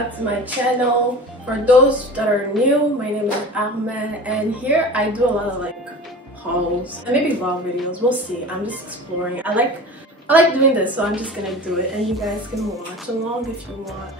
back to my channel. For those that are new, my name is Armelle and here I do a lot of like hauls and maybe vlog videos. We'll see. I'm just exploring. I like I like doing this so I'm just gonna do it and you guys can watch along if you want.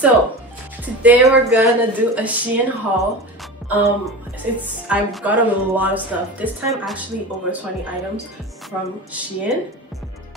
So today we're gonna do a Shein haul. Um, it's I've got a lot of stuff. This time actually over 20 items from Shein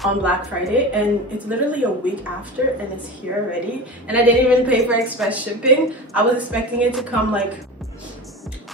on Black Friday and it's literally a week after and it's here already and I didn't even pay for express shipping. I was expecting it to come like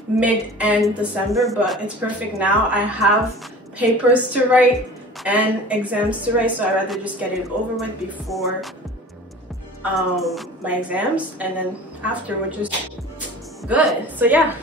mid-end December but it's perfect now. I have papers to write and exams to write so I'd rather just get it over with before um, my exams and then after which is good. So yeah,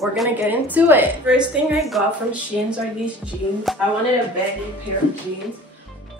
we're gonna get into it. First thing I got from Shein are these jeans. I wanted a baggy pair of jeans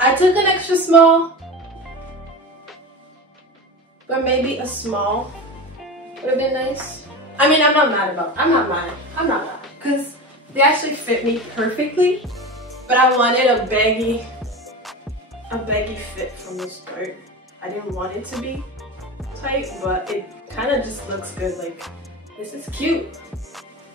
I took an extra small, but maybe a small would have been nice. I mean, I'm not mad about, I'm not mad, I'm not mad, because they actually fit me perfectly, but I wanted a baggy, a baggy fit from the skirt. I didn't want it to be tight, but it kind of just looks good, like, this is cute.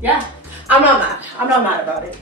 Yeah, I'm not mad, I'm not mad about it.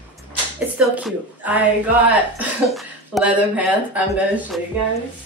It's still cute. I got leather pants. I'm gonna show you guys.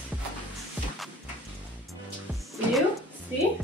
You see?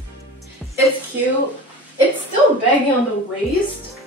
It's cute. It's still baggy on the waist.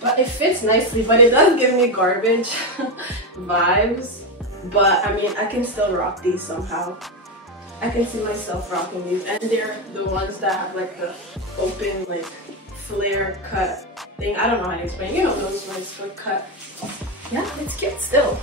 But it fits nicely, but it does give me garbage vibes. But I mean, I can still rock these somehow. I can see myself rocking these. And they're the ones that have like the open like flare cut thing. I don't know how to explain. You know those ones for cut. Yeah, it's cute still.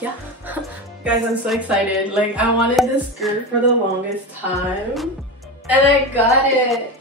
Yeah. Guys, I'm so excited. Like, I wanted this skirt for the longest time. And I got it.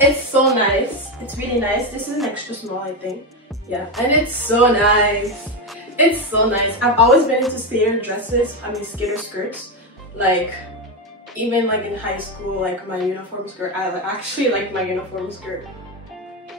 It's so nice. It's really nice. This is an extra small, I think. Yeah, and it's so nice. It's so nice. I've always been into skater dresses, I mean skater skirts. Like, even like in high school, like my uniform skirt, I actually like my uniform skirt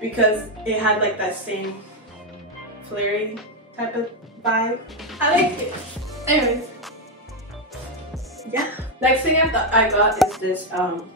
because it had like that same flary type of vibe. I like it. Anyways, yeah. Next thing I I got is this um,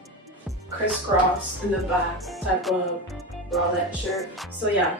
crisscross in the back type of bralette shirt. So yeah,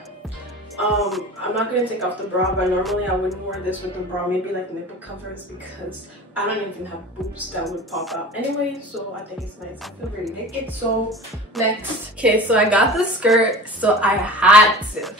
um, I'm not gonna take off the bra, but normally I wouldn't wear this with the bra, maybe like nipple covers because I don't even have boobs that would pop out anyway, so I think it's nice. I feel really naked. So next, okay, so I got the skirt, so I had to,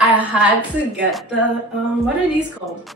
I had to get the, um, what are these called?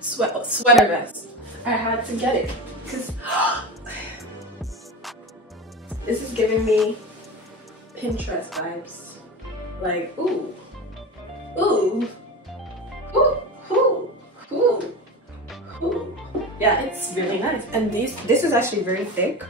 Sweat, sweater vest. I had to get it because this is giving me Pinterest vibes. Like, ooh, ooh, ooh, ooh, ooh, ooh. Yeah, it's really nice. And these, this is actually very thick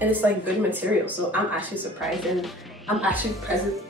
and it's like good material. So I'm actually surprised and I'm actually present,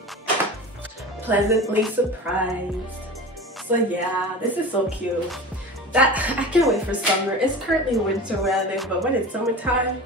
pleasantly surprised. So yeah, this is so cute. That, I can't wait for summer. It's currently winter where I live, but when it's summertime,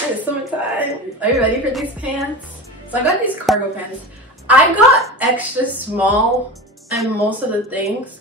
when it's summertime, are you ready for these pants? So I got these cargo pants. I got extra small and most of the things.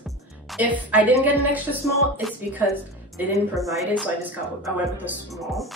If I didn't get an extra small, it's because they didn't provide it. So I just got, I went with a small.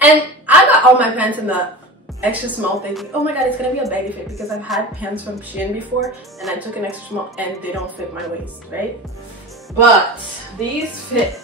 And I got all my pants in the extra small thinking, oh my god, it's gonna be a baggy fit because I've had pants from Shein before and I took an extra small and they don't fit my waist, right? But these fit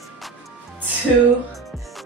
to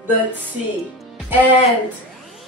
the T. And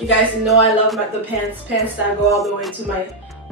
you guys know I love my, the pants, pants that go all the way to my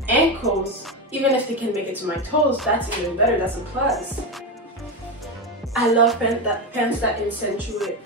ankles. Even if they can make it to my toes, that's even better, that's a plus. I love pants that, pants that accentuate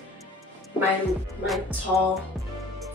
my, my tall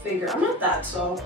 figure. I'm not that tall,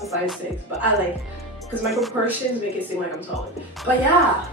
I'm 5'6", but I like, because my proportions make it seem like I'm taller. But yeah,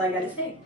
all I gotta say.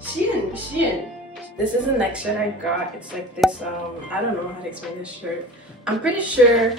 Shein, Shein. This is the next shirt I got. It's like this, um, I don't know how to explain this shirt. I'm pretty sure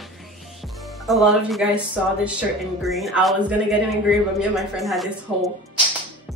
a lot of you guys saw this shirt in green. I was gonna get it in green, but me and my friend had this whole,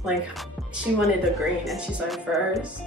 like, she wanted the green and she saw it first.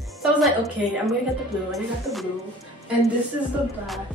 So I was like, okay, I'm gonna get the blue, and I got the blue. And this is the back.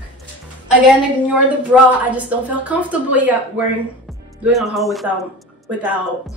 Again, ignore the bra. I just don't feel comfortable yet wearing doing a haul without without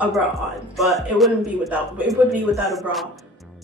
a bra on. But it wouldn't be without it would be without a bra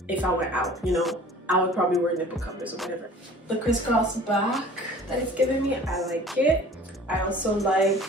if I went out, you know. I would probably wear nipple covers or whatever. The crisscross back that it's giving me, I like it. I also like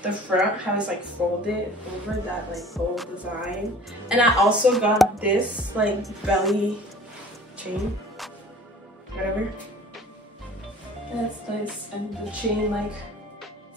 the front, how it's like folded over that like whole design. And I also got this like belly chain, whatever. That's nice. And the chain like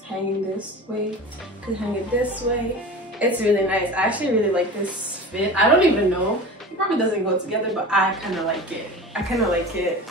hanging this way. Could hang it this way. It's really nice. I actually really like this fit. I don't even know. It probably doesn't go together, but I kind of like it. I kind of like it.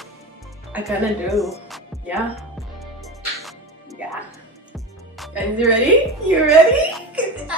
I kind of do. Yeah. Yeah. Guys, you ready? You ready?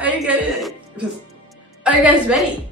Are you guys? Are you guys ready?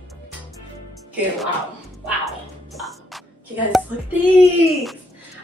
Okay, wow. Wow. wow. Okay guys, look at these.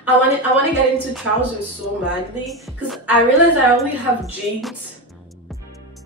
I want to I want to get into trousers so badly because I realize I only have jeans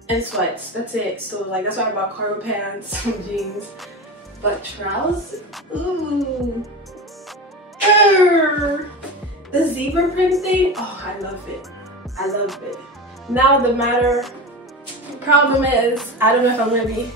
and sweats. That's it. So like that's why I bought cargo pants and jeans. But trousers, ooh. The zebra print thing, oh, I love it. I love it. Now the matter, problem is, I don't know if I'm gonna be,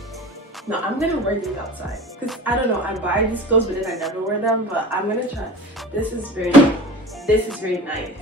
no, I'm gonna wear these outside. Cause I don't know, I buy these clothes but then I never wear them, but I'm gonna try. This is very, this is very nice.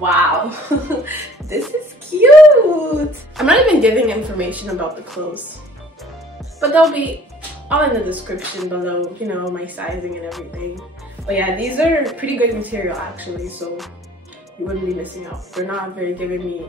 Wow, this is cute. I'm not even giving information about the clothes, but they'll be all in the description below, you know, my sizing and everything. But yeah, these are pretty good material actually, so you wouldn't be missing out. They're not very giving me,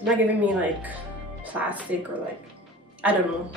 they're not giving me like plastic or like, I don't know.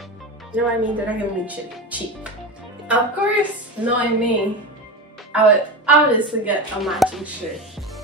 You know what I mean? They're not giving me cheap. cheap. Of course, knowing me, I would obviously get a matching shirt.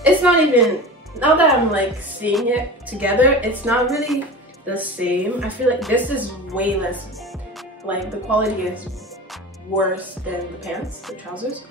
It's not even, now that I'm like seeing it together, it's not really the same. I feel like this is way less, like the quality is worse than the pants, the trousers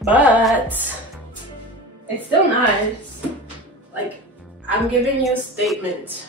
but it's still nice. Like, I'm giving you a statement.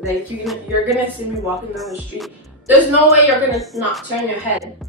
Like, you're gonna, you're gonna see me walking down the street. There's no way you're gonna not turn your head.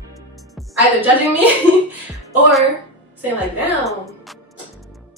Either judging me or saying like, damn,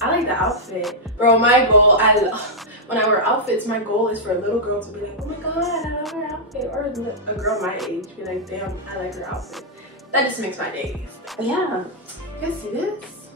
I like the outfit. Bro, my goal, I love, when I wear outfits, my goal is for a little girl to be like, oh my god, I love her outfit. Or a girl my age be like, damn, I like her outfit. That just makes my days. But yeah, you guys see this?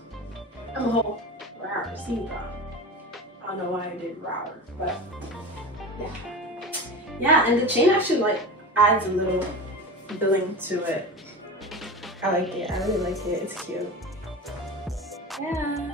I'm a whole rawr zebra. I don't know why I did rawr, but yeah. Yeah, and the chain actually like adds a little bling to it. I like it. I really like it. It's cute. Yeah.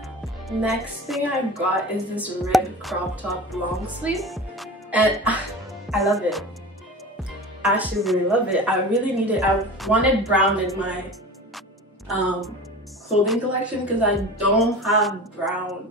Next thing I got is this red crop top long sleeve. And I love it. I actually really love it. I really need it. I wanted brown in my um, clothing collection because I don't have brown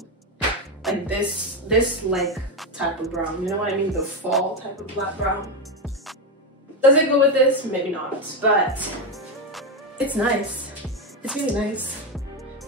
like this this like type of brown you know what I mean the fall type of black brown does it go with this maybe not but it's nice it's really nice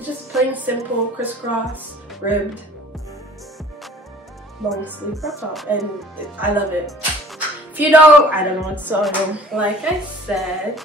just plain simple crisscross ribbed long sleeve crop top and I love it if you don't I don't know what to tell like I said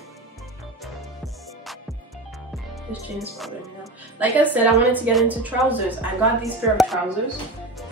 this chain is bothering me now. Like I said, I wanted to get into trousers. I got these pair of trousers.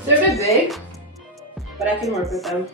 They're a bit big, but I can work with them.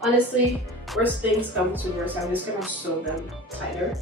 Honestly, worst things come to worst, I'm just gonna sew them tighter.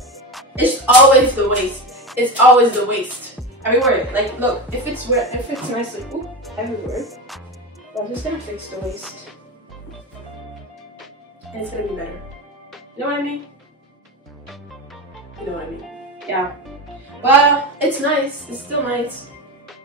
It's always the waist. It's always the waist. Everywhere. Like, look, if it's if it's nicely, ooh, everywhere. But I'm just gonna fix the waist. And it's gonna be better. You know what I mean? You know what I mean? Yeah. But it's nice. It's still nice.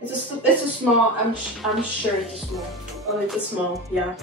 It's a it's a small. I'm I'm sure it's a small. Oh, it's a small. Yeah,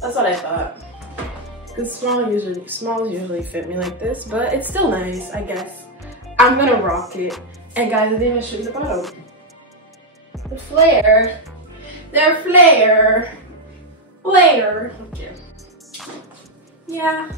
that's what I thought. Cause small usually smalls usually fit me like this, but it's still nice. I guess I'm gonna rock it. And guys, I didn't even show you the bottom. The flare. Their flare. Flare. Okay. Yeah.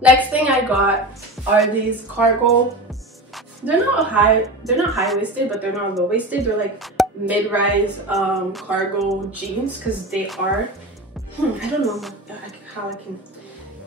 Next thing I got are these cargo they're not high they're not high-waisted but they're not low-waisted they're like mid-rise um, cargo jeans because they are hmm, i don't know how i can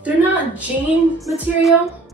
they're not jean material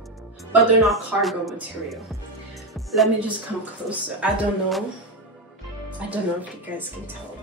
but they're not cargo material let me just come closer i don't know I don't know if you guys can tell,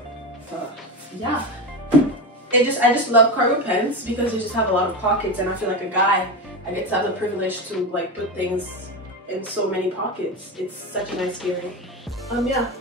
but yeah. It just I just love cargo pants because they just have a lot of pockets and I feel like a guy, I get to have the privilege to like put things in so many pockets. It's such a nice feeling. Um yeah.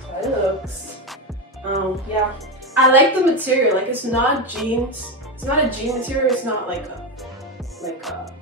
So it looks. Um yeah. I like the material, like it's not jeans, it's not a jean material, it's not like a like a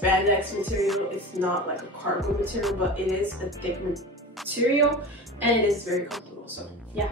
spandex material, it's not like a cargo material, but it is a thick material and it is very comfortable. So yeah.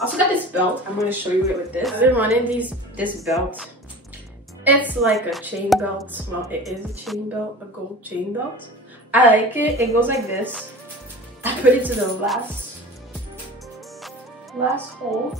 Also got this belt. I'm gonna show you it with this. I've been wanting these this belt. It's like a chain belt. Well, it is a chain belt, a gold chain belt. I like it. It goes like this. I put it to the last last hole,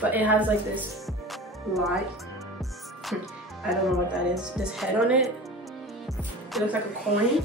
but it has like this line. I don't know what that is. This head on it. It looks like a coin.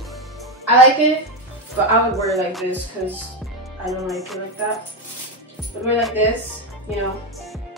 I like it, but I would wear it like this because I don't like it like that. But wear like this, you know,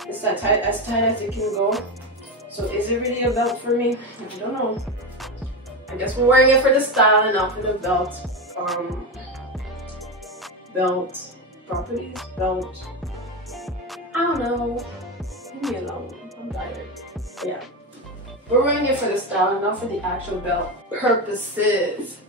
it's that tight, as tight as it can go. So is it really a belt for me? I don't know. I guess we're wearing it for the style and not for the belt. Um, belt properties, belt. I don't know. Leave me alone. I'm tired. Yeah. We're wearing it for the style not for the actual belt purposes.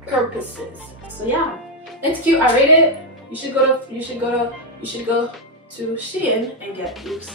Purposes. So yeah, it's cute. I rate it. You should go to. You should go to. You should go to Shein and get Oops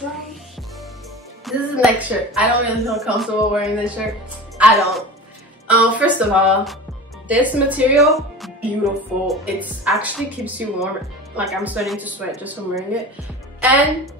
This is the next shirt. I don't really feel comfortable wearing this shirt. I don't. Um, first of all, this material, beautiful. It's actually keeps you warm. Like I'm starting to sweat just from wearing it. And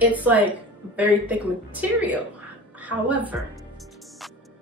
it's like very thick material. However,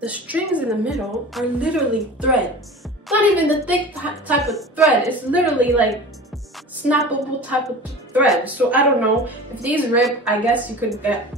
the strings in the middle are literally thread. Not even the thick type of thread. It's literally like snappable type of thread. So I don't know. If these rip, I guess you could get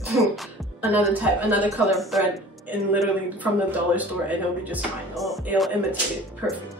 another type, another color of thread and literally from the dollar store and it'll be just fine. It'll, it'll imitate it perfectly.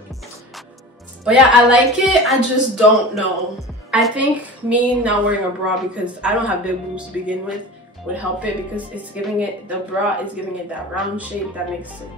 But yeah, I like it. I just don't know. I think me not wearing a bra because I don't have big boobs to begin with would help it because it's giving it, the bra is giving it that round shape that makes it,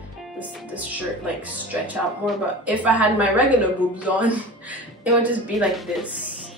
this, shirt like stretch out more. But if I had my regular boobs on, it would just be like this.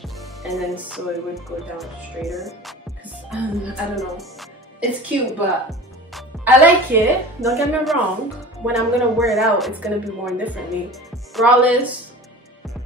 And then so it would go down straighter. Cause um, I don't know. It's cute, but I like it. Don't get me wrong. When I'm gonna wear it out, it's gonna be worn differently. Braless,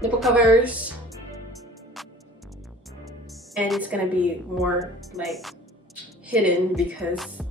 nipple covers, and it's gonna be more like hidden because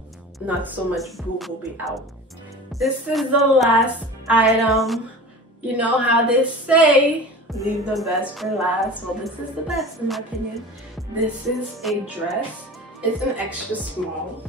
not so much boob will be out. This is the last item. You know how they say, leave the best for last. Well, this is the best in my opinion. This is a dress. It's an extra small.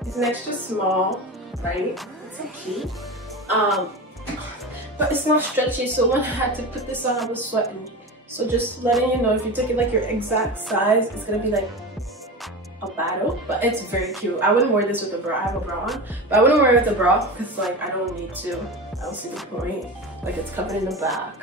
It's an extra small, right? It's so cute. Um, but it's not stretchy, so when I had to put this on, I was sweating. So just letting you know, if you take it like your exact size, it's gonna be like a battle, but it's very cute. I wouldn't wear this with a bra. I have a bra on, but I wouldn't wear it with a bra because like I don't need to. I don't see the point. Like it's covered in the back.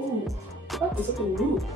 Ooh, what is looking.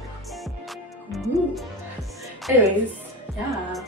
Anyways, yeah.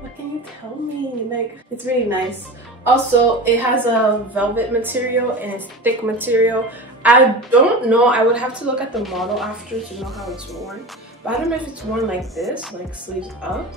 What can you tell me? Like, it's really nice. Also, it has a velvet material and it's thick material. I don't know. I would have to look at the model after to know how it's worn. But I don't know if it's worn like this, like sleeves up.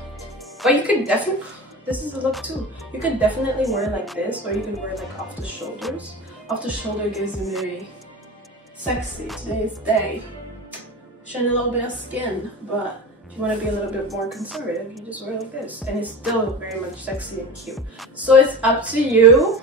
But you could definitely, this is a look too. You could definitely wear it like this or you could wear it like off the shoulders. Off the shoulder gives you very sexy today's day. Showing a little bit of skin, but if you want to be a little bit more conservative, you just wear like this. And it's still very much sexy and cute. So it's up to you.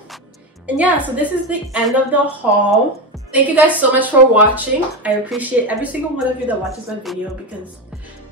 And yeah, so this is the end of the haul. Thank you guys so much for watching. I appreciate every single one of you that watches my video because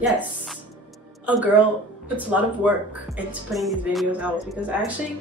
yes, a girl puts a lot of work into putting these videos out because I actually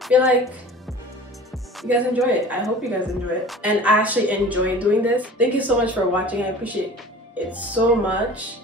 feel like you guys enjoy it. I hope you guys enjoy it. And I actually enjoy doing this. Thank you so much for watching. I appreciate it so much.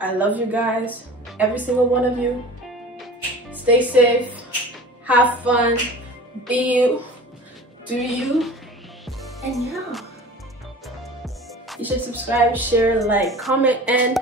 I love you guys, every single one of you. Stay safe, have fun, be you, do you, and yeah. You should subscribe, share, like, comment, and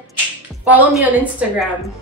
follow me on Instagram.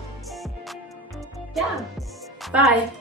Yeah, bye.